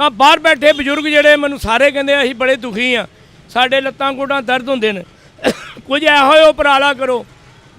ਤਾਂ ਬਾਹਰ ਬੈਠੇ ਬਜ਼ੁਰਗ ਜਿਹੜੇ ਮੈਨੂੰ ਸਾਰੇ ਕਹਿੰਦੇ ਅਸੀਂ ਬੜੇ ਦੁਖੀ ਆ। ਸਾਡੇ ਲੱਤਾਂ ਗੋਡਾਂ ਦਰਦ ਹੁੰਦੇ ਨੇ। ਕੁਝ ਇਹੋ ਜਿਹਾ ਉਪਰਾਲਾ ਕਰੋ।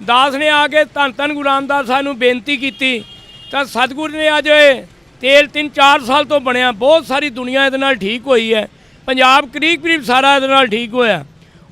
ਦਾਸ ਨੇ ਆ ਕੇ ਧੰਨ ਧੰਨ ਗੁਰੂ ਰਾਮਦਾਸ ਸਾਹਿਬ ਨੂੰ ਬੇਨਤੀ ਕੀਤੀ। ਤਾਂ ਸਤਿਗੁਰੂ ਨੇ ਅੱਜ ਇਹ ਤੇਲ 3-4 ਸਾਲ ਤੋਂ ਬਣਿਆ। ਬਹੁਤ ਸਾਰੀ ਦੁਨੀਆ ਇਹਦੇ ਨਾਲ ਠੀਕ ਹੋਈ ਹੈ। ਪੰਜਾਬ ਕਰੀਬ ਕਰੀਬ ਸਾਰਾ ਇਹਦੇ ਨਾਲ ਠੀਕ ਹੋਇਆ।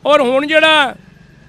ਔਰ ਹੁਣ ਜਿਹੜਾ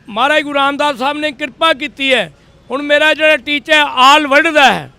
ਮਹਾਰਾਜ ਗੁਰੂ ਰਾਮਦਾਸ ਸਾਹਿਬ ਨੇ ਕਿਰਪਾ ਕੀਤੀ ਹੈ, ਹੁਣ ਮੇਰਾ ਜਿਹੜਾ ਟੀਚਾ ਆਲ ਵਰਲਡ ਦਾ ਹੈ।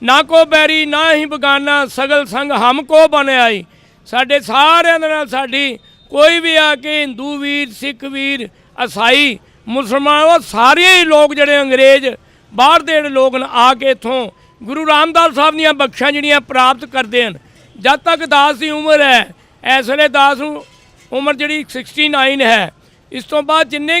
ਨਾ ਕੋ ਬੈਰੀ, ਨਾ ਹੀ ਬਗਾਨਾ, ਸਗਲ ਸੰਗ ਹਮ ਕੋ ਬਨ ਆਈ। ਸਾਡੇ ਸਾਰਿਆਂ ਦੇ ਨਾਲ ਸਾਡੀ ਕੋਈ ਵੀ ਆ ਕੇ ਹਿੰਦੂ ਵੀਰ, ਸਿੱਖ ਵੀਰ ਈਸਾਈ ਮੁਸਲਮਾਨ, ਉਹ ਸਾਰੇ ਹੀ ਲੋਕ ਜਿਹੜੇ ਅੰਗਰੇਜ਼, ਬਾਹਰ ਦੇ ਜਿਹੜੇ ਲੋਕ ਨੇ ਆ ਕੇ ਇਥੋਂ ਗੁਰੂ ਰਾਮਦਾਸ ਸਾਹਿਬ ਦੀਆਂ ਬਖਸ਼ਾਂ ਜਿਹੜੀਆਂ ਪ੍ਰਾਪਤ ਕਰਦੇ ਹਨ। ਜਦ ਤੱਕ ਦਾਸ ਦੀ ਉਮਰ ਹੈ, ਇਸ ਵੇਲੇ ਦਾਸ ਨੂੰ ਉਮਰ ਜਿਹੜੀ 69 ਹੈ। ਇਸ ਤੋਂ ਬਾਅਦ ਜਿੰਨੇ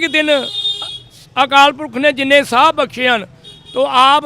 ਕੁ ਦਿਨ ਅਕਾਲ ਪੁਰਖ ਨੇ ਜਿੰਨੇ ਸਾਹ ਬਖਸ਼ੇ ਹਨ, ਤੋ ਆਪ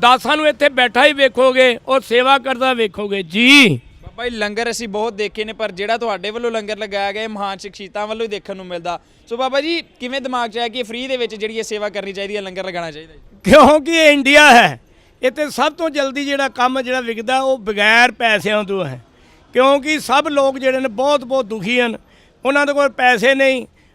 ਦਾਸਾਂ ਨੂੰ ਇੱਥੇ ਬੈਠਾ ਹੀ ਵੇਖੋਗੇ ਔਰ ਸੇਵਾ ਕਰਦਾ ਵੇਖੋਗੇ। ਜੀ। ਬਾਬਾ ਜੀ ਲੰਗਰ ਅਸੀਂ ਬਹੁਤ ਦੇਖੇ ਨੇ ਪਰ ਜਿਹੜਾ ਤੁਹਾਡੇ ਵੱਲੋਂ ਲੰਗਰ ਲਗਾਇਆ ਗਿਆ ਇਹ ਮਹਾਨ ਸ਼ਖਸੀਅਤਾਂ ਵੱਲੋਂ ਹੀ ਦੇਖਣ ਨੂੰ ਮਿਲਦਾ। ਸੋ ਬਾਬਾ ਜੀ ਕਿਵੇਂ ਦਿਮਾਗ 'ਚ ਆਇਆ ਕਿ ਫ੍ਰੀ ਦੇ ਵਿੱਚ ਜਿਹੜੀ ਇਹ ਸੇਵਾ ਕਰਨੀ ਚਾਹੀਦੀ ਹੈ ਲੰਗਰ ਲਗਾਉਣਾ ਚਾਹੀਦਾ ਜੀ? ਕਿਉਂਕਿ ਇਹ ਇੰਡੀਆ ਹੈ ਇੱਥੇ ਸਭ ਤੋਂ ਜਲਦੀ ਜਿਹੜਾ ਕੰਮ ਜਿਹੜਾ ਵਿਕਦਾ ਉਹ ਬਗੈਰ ਪੈਸਿਆਂ ਤੋਂ ਹੈ। ਕਿਉਂਕਿ ਸਭ ਲੋਕ ਜਿਹੜੇ ਨੇ ਬਹੁਤ ਬਹੁਤ ਦੁਖੀ ਹਨ। ਉਹਨਾਂ ਦੇ ਕੋਲ ਪੈਸੇ ਨਹੀਂ।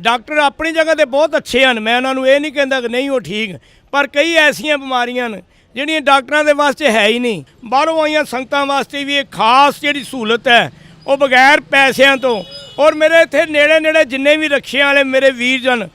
ਡਾਕਟਰ ਆਪਣੀ ਜਗ੍ਹਾ ਤੇ ਬਹੁਤ ਅੱਛੇ ਹਨ। ਮੈਂ ਉਹਨਾਂ ਨੂੰ ਇਹ ਨਹੀਂ ਕਹਿੰਦਾ ਕਿ ਨਹੀਂ ਉਹ ਠੀਕ। ਪਰ ਕਈ ਐਸੀਆਂ ਬਿਮਾਰੀਆਂ ਨੇ ਜਿਹੜੀਆਂ ਡਾਕਟਰਾਂ ਦੇ ਵਾਸਤੇ ਹੈ ਹੀ ਨਹੀਂ, ਬਾਹਰੋਂ ਆਈਆਂ ਸੰਗਤਾਂ ਵਾਸਤੇ ਵੀ ਇਹ ਖਾਸ ਜਿਹੜੀ ਸਹੂਲਤ ਹੈ, ਉਹ ਬਗੈਰ ਪੈਸਿਆਂ ਤੋਂ। ਔਰ ਮੇਰੇ ਇੱਥੇ ਨੇੜੇ ਨੇੜੇ ਜਿੰਨੇ ਵੀ ਰਕਸ਼ਿਆਂ ਵਾਲੇ ਮੇਰੇ ਵੀਰ ਜਨ,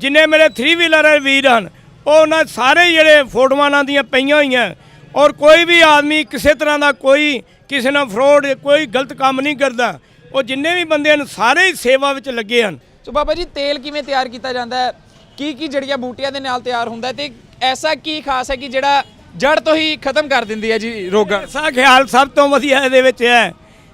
ਜਿੰਨੇ ਮੇਰੇ 3 ਵੀਲਰ ਵਾਲੇ ਵੀਰ ਹਨ, ਉਹ ਉਹਨਾਂ ਸਾਰੇ ਜਿਹੜੇ ਫੋਟੋਆਂ ਨਾਲ ਦੀਆਂ ਪਈਆਂ ਹੋਈਆਂ। ਔਰ ਕੋਈ ਵੀ ਆਦਮੀ ਕਿਸੇ ਤਰ੍ਹਾਂ ਦਾ ਕੋਈ, ਕਿਸੇ ਨਾਲ ਫਰੋਡ ਕੋਈ ਗਲਤ ਕੰਮ ਨਹੀਂ ਕਰਦਾ। ਉਹ ਜਿੰਨੇ ਵੀ ਬੰਦੇ ਹਨ, ਸਾਰੇ ਹੀ ਸੇਵਾ ਵਿੱਚ ਲੱਗੇ ਹਨ। ਸੋ ਬਾਬਾ ਜੀ, ਤੇਲ ਕਿਵੇਂ ਤਿਆਰ ਕੀਤਾ ਜਾਂਦਾ ਹੈ? ਕੀ ਕੀ ਜੜੀਆਂ ਬੂਟੀਆਂ ਦੇ ਨਾਲ ਤਿਆਰ ਹੁੰਦਾ ਹੈ? ਤੇ ਐਸਾ ਕੀ ਖਾਸ ਹੈ ਕਿ ਜਿਹੜਾ ਜੜ ਤੋਂ ਹੀ ਖਤਮ ਕਰ ਦਿੰਦੀ ਹੈ ਜੀ ਰੋਗਾਂ। ਸਾ ਖਿਆਲ ਸਭ ਤੋਂ ਵਧੀਆ ਇਹਦੇ ਵਿੱਚ ਹੈ,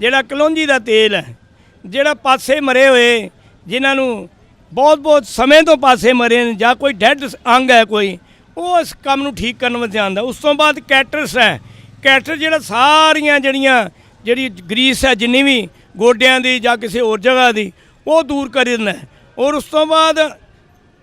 ਜਿਹੜਾ ਕਲੌਂਜੀ ਦਾ ਤੇਲ ਹੈ, ਜਿਹੜਾ ਪਾਸੇ ਮਰੇ ਹੋਏ, ਜਿਨ੍ਹਾਂ ਨੂੰ ਬਹੁਤ ਬਹੁਤ ਸਮੇਂ ਤੋਂ ਪਾਸੇ ਮਰੇ ਨੇ, ਜਾਂ ਕੋਈ ਡੈਡ ਅੰਗ ਹੈ ਕੋਈ, ਉਹ ਇਸ ਕੰਮ ਨੂੰ ਠੀਕ ਕਰਨ ਵਿੱਚ ਆਉਂਦਾ ਉਸ ਤੋਂ ਬਾਅਦ ਕੈਟਰਸ ਹੈ। ਕੈਟਰ ਜਿਹੜਾ ਸਾਰੀਆਂ ਜਿਹੜੀਆਂ, ਜਿਹੜੀ ਗਰੀਸ ਹੈ, ਜਿੰਨੀ ਵੀ ਗੋਡਿਆਂ ਦੀ ਜਾਂ ਕਿਸੇ ਹੋਰ ਜਗ੍ਹਾ ਦੀ, ਉਹ ਦੂਰ ਕਰ ਦਿੰਦਾ ਔਰ ਉਸ ਤੋਂ ਬਾਅਦ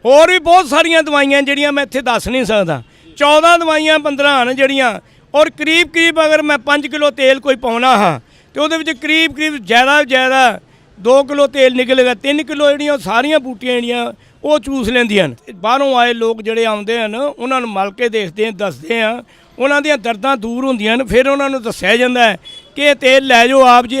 ਹੋਰ ਵੀ ਬਹੁਤ ਸਾਰੀਆਂ ਦਵਾਈਆਂ ਜਿਹੜੀਆਂ ਮੈਂ ਇੱਥੇ ਦੱਸ ਨਹੀਂ ਸਕਦਾ। 14 ਦਵਾਈਆਂ 15 ਹਨ ਜਿਹੜੀਆਂ, ਔਰ ਕਰੀਬ ਕਰੀਬ ਅਗਰ ਮੈਂ 5 ਕਿਲੋ ਤੇਲ ਕੋਈ ਪਾਉਣਾ ਹਾਂ, ਤੇ ਉਹਦੇ ਵਿੱਚ ਕਰੀਬ ਕਰੀਬ ਜ਼ਿਆਦਾ ਤੋਂ ਜ਼ਿਆਦਾ 2 ਕਿਲੋ ਤੇਲ ਨਿਕਲੇਗਾ 3 ਕਿਲੋ ਜਿਹੜੀਆਂ ਉਹ ਸਾਰੀਆਂ ਬੂਟੀਆਂ ਜਿਹੜੀਆਂ, ਉਹ ਚੂਸ ਲੈਂਦੀਆਂ ਹਨ। ਬਾਹਰੋਂ ਆਏ ਲੋਕ ਜਿਹੜੇ ਆਉਂਦੇ ਹਨ, ਉਹਨਾਂ ਨੂੰ ਮਲ ਕੇ ਦੇਖਦੇ ਆ ਦੱਸਦੇ ਆ ਉਹਨਾਂ ਦੀਆਂ ਦਰਦਾਂ ਦੂਰ ਹੁੰਦੀਆਂ ਹਨ, ਫਿਰ ਉਹਨਾਂ ਨੂੰ ਦੱਸਿਆ ਜਾਂਦਾ ਹੈ ਕਿ ਇਹ ਤੇਲ ਲੈ ਜਾਓ, ਆਪ ਜੀ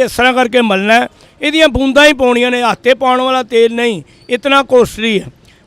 ਇਸ ਤਰ੍ਹਾਂ ਕਰਕੇ ਮਲਣਾ ਇਹਦੀਆਂ ਬੂੰਦਾਂ ਹੀ ਪਾਉਣੀਆਂ ਨੇ, ਹੱਥੇ ਪਾਉਣ ਵਾਲਾ ਤੇਲ ਨਹੀਂ, ਇਤਨਾ ਕੋਸਟਲੀ ਹੈ।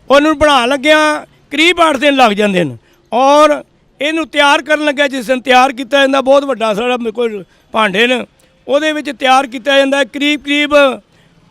ਉਹਨੂੰ ਬਣਾ ਲੱਗਿਆ ਕਰੀਬ 8 ਦਿਨ ਲੱਗ ਜਾਂਦੇ ਨੇ ਔਰ ਇਹਨੂੰ ਤਿਆਰ ਕਰਨ ਲੱਗਿਆ, ਜਿਸ ਦਿਨ ਤਿਆਰ ਕੀਤਾ ਜਾਂਦਾ, ਬਹੁਤ ਵੱਡਾ ਸਾਡਾ ਮੇਰੇ ਕੋਲ ਭਾਂਡੇ ਨੇ। ਉਹਦੇ ਵਿੱਚ ਤਿਆਰ ਕੀਤਾ ਜਾਂਦਾ ਕਰੀਬ ਕਰੀਬ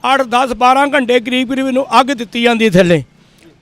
8 10 12 ਘੰਟੇ ਕਰੀਬ ਕਰੀਬ ਇਹਨੂੰ ਅੱਗ ਦਿੱਤੀ ਜਾਂਦੀ ਥੱਲੇ।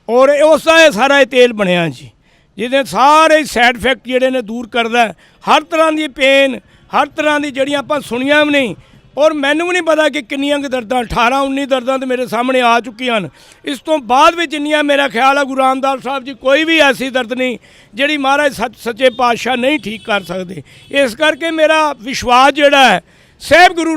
ਔਰ ਇਹ ਉਸ ਦਾ ਸਾਰਾ ਇਹ ਤੇਲ ਬਣਿਆ ਜੀ, ਜਿਹਦੇ ਸਾਰੇ ਸਾਈਡ ਇਫੈਕਟ ਜਿਹੜੇ ਨੇ ਦੂਰ ਕਰਦਾ। ਹਰ ਤਰ੍ਹਾਂ ਦੀ ਪੇਨ ਹਰ ਤਰ੍ਹਾਂ ਦੀ ਜਿਹੜੀਆਂ ਆਪਾਂ ਸੁਣੀਆਂ ਵੀ ਨਹੀਂ ਔਰ ਮੈਨੂੰ ਵੀ ਨਹੀਂ ਪਤਾ ਕਿ ਕਿੰਨੀਆਂ ਕੁ ਦਰਦਾਂ 18 19 ਦਰਦਾਂ ਤੇ ਮੇਰੇ ਸਾਹਮਣੇ ਆ ਚੁੱਕੀਆਂ ਹਨ। ਇਸ ਤੋਂ ਬਾਅਦ ਵੀ ਜਿੰਨੀਆਂ ਮੇਰਾ ਖਿਆਲ ਆ, ਗੁਰੂ ਰਾਮਦਾਸ ਸਾਹਿਬ ਜੀ, ਕੋਈ ਵੀ ਐਸੀ ਦਰਦ ਨਹੀਂ ਜਿਹੜੀ ਮਹਾਰਾਜ ਸੱਚ, ਸੱਚੇ ਪਾਤਸ਼ਾਹ ਨਹੀਂ ਠੀਕ ਕਰ ਸਕਦੇ। ਇਸ ਕਰਕੇ ਮੇਰਾ ਵਿਸ਼ਵਾਸ ਜਿਹੜਾ ਹੈ, ਸਹਿਬ ਗੁਰੂ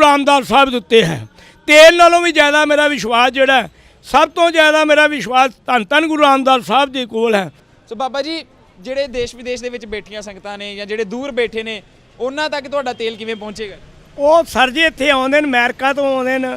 ਰਾਮਦਾਸ ਸਾਹਿਬ ਦੇ ਉੱਤੇ ਹੈ। ਤੇਲ ਨਾਲੋਂ ਵੀ ਜ਼ਿਆਦਾ ਮੇਰਾ ਵਿਸ਼ਵਾਸ ਜਿਹੜਾ ਸਭ ਤੋਂ ਜ਼ਿਆਦਾ ਮੇਰਾ ਵਿਸ਼ਵਾਸ ਧੰਨ ਧੰਨ ਗੁਰੂ ਰਾਮਦਾਸ ਸਾਹਿਬ ਜੀ ਕੋਲ ਹੈ। ਸੋ ਬਾਬਾ ਜੀ, ਜਿਹੜੇ ਦੇਸ਼ ਵਿਦੇਸ਼ ਦੇ ਵਿੱਚ ਬੈਠੀਆਂ ਸੰਗਤਾਂ ਨੇ ਜਾਂ ਜਿਹੜੇ ਦੂਰ ਬੈਠੇ ਨੇ, ਉਹਨਾਂ ਤੱਕ ਤੁਹਾਡਾ ਤੇਲ ਕਿਵੇਂ ਪਹੁੰਚੇਗਾ? ਉਹ ਸਰ ਜੀ ਇੱਥੇ ਆਉਂਦੇ ਨੇ, ਅਮਰੀਕਾ ਤੋਂ ਆਉਂਦੇ ਨੇ,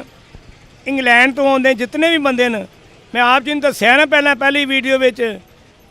ਇੰਗਲੈਂਡ ਤੋਂ ਆਉਂਦੇ ਜਿੰਨੇ ਵੀ ਬੰਦੇ ਨੇ। ਮੈਂ ਆਪ ਜੀ ਨੂੰ ਦੱਸਿਆ ਨਾ ਪਹਿਲਾਂ, ਪਹਿਲੀ ਵੀਡੀਓ ਵਿੱਚ,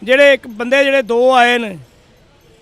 ਜਿਹੜੇ ਇੱਕ ਬੰਦੇ ਜਿਹੜੇ ਦੋ ਆਏ ਨੇ,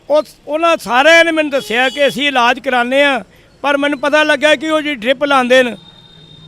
ਉਹ ਉਹਨਾਂ ਸਾਰਿਆਂ ਨੇ ਮੈਨੂੰ ਦੱਸਿਆ ਕਿ ਅਸੀਂ ਇਲਾਜ ਕਰਾਉਂਦੇ ਆ ਪਰ ਮੈਨੂੰ ਪਤਾ ਲੱਗਾ ਕਿ ਉਹ ਜਿਹੜੀ ਡ੍ਰਿਪ ਲਾਉਂਦੇ ਨੇ,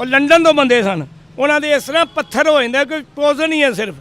ਉਹ ਲੰਡਨ ਤੋਂ ਬੰਦੇ ਸਨ। ਉਹਨਾਂ ਦੇ ਇਸ ਤਰ੍ਹਾਂ ਪੱਥਰ ਹੋ ਜਾਂਦਾ ਕਿ ਪੋਜ਼ਨ ਹੀ ਹੈ ਸਿਰਫ।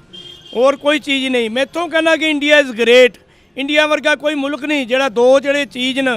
ਹੋਰ ਕੋਈ ਚੀਜ਼ ਨਹੀਂ। ਮੈਥੋਂ ਕਹਿੰਦਾ ਕਿ ਇੰਡੀਆ ਇਜ਼ ਗ੍ਰੇਟ ਇੰਡੀਆ ਵਰਗਾ ਕੋਈ ਮੁਲਕ ਨਹੀਂ ਜਿਹੜਾ ਦੋ ਜਿਹੜੇ ਚੀਜ਼ ਨੇ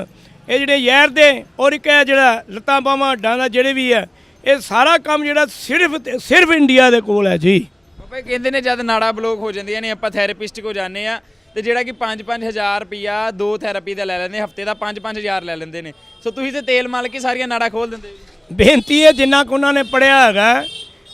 ਇਹ ਜਿਹੜੇ ਜ਼ਹਿਰ ਦੇ ਔਰ ਇੱਕ ਇਹ ਜਿਹੜਾ ਲੱਤਾਂ ਬਾਹਾਂ ਹੱਡਾਂ ਦਾ ਜਿਹੜੇ ਵੀ ਹੈ ਇਹ ਸਾਰਾ ਕੰਮ ਜਿਹੜਾ ਸਿਰਫ ਤੇ ਸਿਰਫ ਇੰਡੀਆ ਦੇ ਕੋਲ ਹੈ ਜੀ। ਬਾਬਾ ਕਹਿੰਦੇ ਨੇ ਜਦ ਨਾੜਾ ਬਲੌਕ ਹੋ ਜਾਂਦੀਆਂ ਨੇ ਆਪਾਂ ਥੈਰੇਪਿਸਟ ਕੋ ਜਾਂਦੇ ਆ ਤੇ ਜਿਹੜਾ ਕਿ 5-5000 ਰੁਪਿਆ ਦੋ ਥੈਰੇਪੀ ਦਾ ਲੈ ਲੈਂਦੇ ਹਫ਼ਤੇ ਦਾ 5-5000 ਲੈ ਲੈਂਦੇ ਨੇ। ਸੋ ਤੁਸੀਂ ਤੇ ਤੇਲ ਮਲ ਕੇ ਸਾਰੀਆਂ ਨਾੜਾਂ ਖੋਲ ਦਿੰਦੇ ਹੋ ਬੇਨਤੀ ਹੈ ਜਿੰਨਾ ਕੁ ਉਹਨਾਂ ਨੇ ਪੜਿਆ ਹੈਗਾ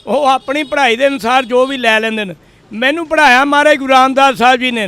ਉਹ ਆਪਣੀ ਪੜ੍ਹਾਈ ਦੇ ਅਨੁਸਾਰ ਜੋ ਵੀ ਲੈ ਲੈਂਦੇ ਨੇ। ਮੈਨੂੰ ਪੜਾਇਆ ਮਹਾਰਾਜ ਗੁਰੂ ਰਾਮਦਾਸ ਸਾਹਿਬ ਜੀ ਨੇ।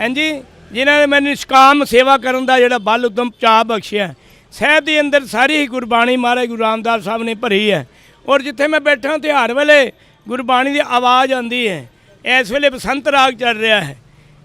ਹਾਂਜੀ ਜਿਨ੍ਹਾਂ ਨੇ ਮੈਨੂੰ ਨਿਸ਼ਕਾਮ ਸੇਵਾ ਕਰਨ ਦਾ ਜਿਹੜਾ ਬਲ ਉਦਮ ਚਾਹ ਬਖਸ਼ਿਆ ਸਾਹਿਬ ਦੇ ਅੰਦਰ ਸਾਰੀ ਹੀ ਗੁਰਬਾਣੀ ਮਹਾਰਾਜ ਗੁਰੂ ਰਾਮਦਾਸ ਸਾਹਿਬ ਨੇ ਭਰੀ ਹੈ। ਔਰ ਜਿੱਥੇ ਮੈਂ ਬੈਠਾ ਤਿਉਹਾਰ ਵੇਲੇ ਗੁਰਬਾਣੀ ਦੀ ਆਵਾਜ਼ ਆਉਂਦੀ ਹੈ। ਇਸ ਵੇਲੇ ਬਸੰਤ ਰਾਗ ਚੱਲ ਰਿਹਾ ਹੈ।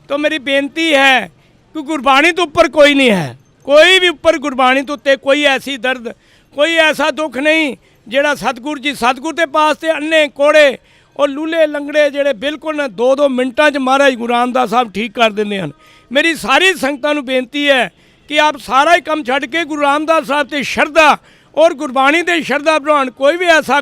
ਤਾਂ ਮੇਰੀ ਬੇਨਤੀ ਹੈ ਕਿ ਗੁਰਬਾਣੀ ਤੋਂ ਉੱਪਰ ਕੋਈ ਨਹੀਂ ਹੈ। ਕੋਈ ਵੀ ਉੱਪਰ ਗੁਰਬਾਣੀ ਤੋਂ ਉੱਤੇ ਕੋਈ ਐਸੀ ਦਰਦ, ਕੋਈ ਐਸਾ ਦੁੱਖ ਨਹੀਂ, ਜਿਹੜਾ ਸਤਿਗੁਰ ਜੀ, ਸਤਿਗੁਰ ਦੇ ਪਾਸ ਤੇ ਅੰਨੇ ਕੋੜੇ ਉਹ ਲੂਲੇ ਲੰਗੜੇ ਜਿਹੜੇ ਬਿਲਕੁਲ ਨਾ ਦੋ ਦੋ ਮਿੰਟਾਂ 'ਚ ਮਹਾਰਾਜ ਗੁਰੂ ਰਾਮਦਾਸ ਸਾਹਿਬ ਠੀਕ ਕਰ ਦਿੰਦੇ ਹਨ। ਮੇਰੀ ਸਾਰੀ ਸੰਗਤਾਂ ਨੂੰ ਬੇਨਤੀ ਹੈ ਕਿ ਆਪ ਸਾਰਾ ਹੀ ਕੰਮ ਛੱਡ ਕੇ ਗੁਰੂ ਰਾਮਦਾਸ ਸਾਹਿਬ ਤੇ ਸ਼ਰਧਾ ਔਰ ਗੁਰਬਾਣੀ ਤੇ ਸ਼ਰਧਾ ਬਣਾਉਣ ਕੋਈ ਵੀ ਐਸਾ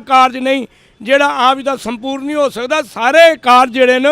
ਕਾਰਜ ਨਹੀਂ ਜਿਹੜਾ ਆਪ ਜੀ ਦਾ ਸੰਪੂਰਨ ਨਹੀਂ ਹੋ ਸਕਦਾ। ਸਾਰੇ ਕਾਰਜ ਜਿਹੜੇ ਨੇ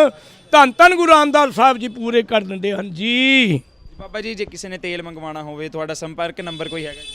ਧੰਨ ਧੰਨ ਗੁਰੂ ਰਾਮਦਾਸ ਸਾਹਿਬ ਜੀ ਪੂਰੇ ਕਰ ਦਿੰਦੇ ਹਨ। ਜੀ। ਬਾਬਾ ਜੀ ਜੇ ਕਿਸੇ ਨੇ ਤੇਲ ਮੰਗਵਾਉਣਾ ਹੋਵੇ ਤੁਹਾਡਾ ਸੰਪਰਕ ਨੰਬਰ ਕੋਈ ਹੈਗਾ ਜੀ?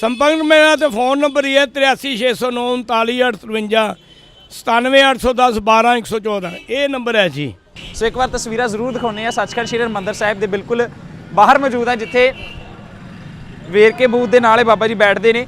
ਸੰਪਰਕ ਮੇਰਾ ਤੇ ਫੋਨ ਨੰਬਰ ਹੀ ਹੈ 8369939853 97810 12114 ਇਹ ਨੰਬਰ ਹੈ ਜੀ। ਸੋ ਇੱਕ ਵਾਰ ਤਸਵੀਰਾਂ ਜ਼ਰੂਰ ਦਿਖਾਉਂਦੇ ਆ ਸੱਚਖੰਡ ਸ਼੍ਰੀ ਹਰਿਮੰਦਰ ਸਾਹਿਬ ਦੇ ਬਿਲਕੁਲ ਬਾਹਰ ਮੌਜੂਦ ਆ ਜਿੱਥੇ ਵੇਰਕੇ ਬੂਥ ਦੇ ਨਾਲ ਬਾਬਾ ਜੀ ਬੈਠਦੇ ਨੇ।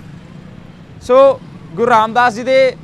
ਸੋ ਗੁਰੂ ਰਾਮਦਾਸ ਜੀ ਦੇ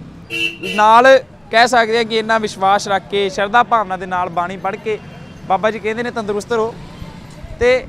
ਨਾਲ ਕਹਿ ਸਕਦੇ ਆ ਕਿ ਇੰਨਾ ਵਿਸ਼ਵਾਸ ਰੱਖ ਕੇ, ਸ਼ਰਧਾ ਭਾਵਨਾ ਦੇ ਨਾਲ ਬਾਣੀ ਪੜ੍ਹ ਕੇ ਬਾਬਾ ਜੀ ਕਹਿੰਦੇ ਨੇ, ਤੰਦਰੁਸਤ ਰਹੋ। ਤੇ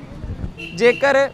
ਜੇਕਰ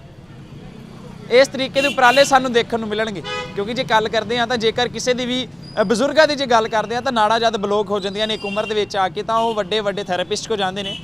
ਇਸ ਤਰੀਕੇ ਦੇ ਉਪਰਾਲੇ ਸਾਨੂੰ ਦੇਖਣ ਨੂੰ ਮਿਲਣਗੇ, ਕਿਉਂਕਿ ਜੇ ਗੱਲ ਕਰਦੇ ਆ ਤਾਂ ਜੇਕਰ ਕਿਸੇ ਦੀ ਵੀ ਬਜ਼ੁਰਗਾਂ ਦੀ ਜੇ ਗੱਲ ਕਰਦੇ ਆ ਤਾਂ ਨਾੜਾ ਜਦ ਬਲੋਕ ਹੋ ਜਾਂਦੀਆਂ ਨੇ ਇੱਕ ਉਮਰ ਦੇ ਵਿੱਚ ਆ ਕੇ ਤਾਂ ਉਹ ਵੱਡੇ ਵੱਡੇ ਥੈਰੇਪਿਸਟ ਕੋ ਜਾਂਦੇ ਨੇ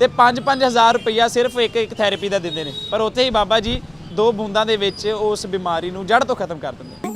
ਤੇ 5-5000 ਰੁਪਈਆ ਸਿਰਫ ਇੱਕ ਇੱਕ ਥੈਰੇਪੀ ਦਾ ਦਿੰਦੇ ਨੇ। ਪਰ ਉੱਥੇ ਹੀ ਬਾਬਾ ਜੀ ਦੋ ਬੂੰਦਾਂ ਦੇ ਵਿੱਚ ਉਸ ਬਿਮਾਰੀ ਨੂੰ ਜੜ ਤੋਂ ਖਤਮ ਕਰ ਦਿੰਦੇ